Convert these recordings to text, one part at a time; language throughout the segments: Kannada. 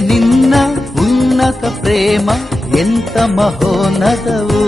ನಿನ್ನ ಉನ್ನತ ಪ್ರೇಮ ಎಂತ ಮಹೋನ್ನತವು.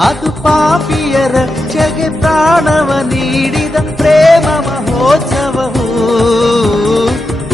ಅದು ಪಾಪಿಯ ರಕ್ಷೆಗೆ ಪ್ರಾಣವ ನೀಡಿದ ಪ್ರೇಮ ಮಹೋತ್ಸವವು.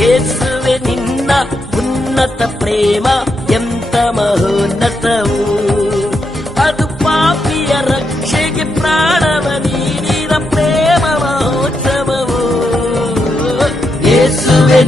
ಯೇಸುವೆ ನಿನ್ನ ಉನ್ನತ ಪ್ರೇಮ ಎಂತ ಮಹೋನ್ನತವು.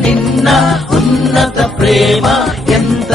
ಯೇಸುವೆ ನಿನ್ನ ಉನ್ನತ ಪ್ರೇಮ ಎಂತ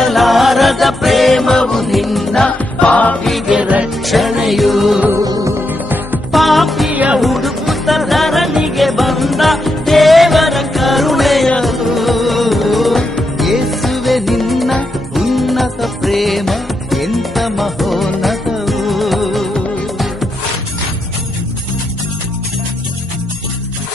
ವರ್ಣಿಸಲಾರದ ಪ್ರೇಮವು ನಿನ್ನ ಪಾಪಿಗೆ ರಕ್ಷಣೆಯು.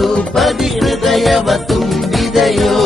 ರೂಪದಿ ಹೃದಯವ ತುಂಬಿದೆಯೋ?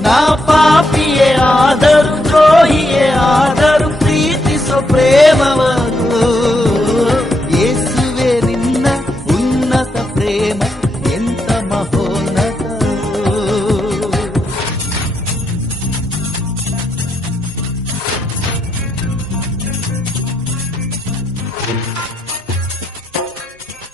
ನಾ ಪಾಪಿಯೇ ಆದರೂ ದ್ರೋಹಿಯೇ ಆದರೂ ಪ್ರೀತಿಸೋ ಪ್ರೇಮವನ್ನು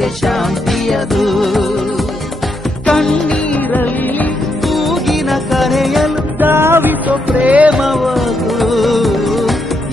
ಮನಸ್ಸಿಗೆ ಶಾಂತಿಯದು ಕಣ್ಣೀರಲ್ಲಿ ತೂಗಿನ ಕರೆಯಲು ಧಾವಿಸೋ ಪ್ರೇಮವದು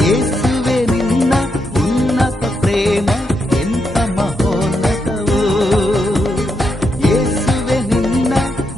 ಯೇಸುವೆ ನಿನ್ನ ಉನ್ನತ ಪ್ರೇಮ ಎಂತ ಮಹೋನ್ನತವು ಯೇಸುವೆ ನಿನ್ನ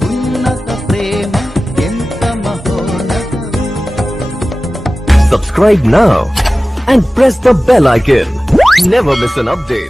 ಉನ್ನತ ಪ್ರೇಮ ಎಂತ ಮಹೋನ್ನತವು Subscribe now and press the bell icon. Never miss an update.